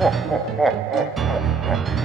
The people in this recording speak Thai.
ฮ่า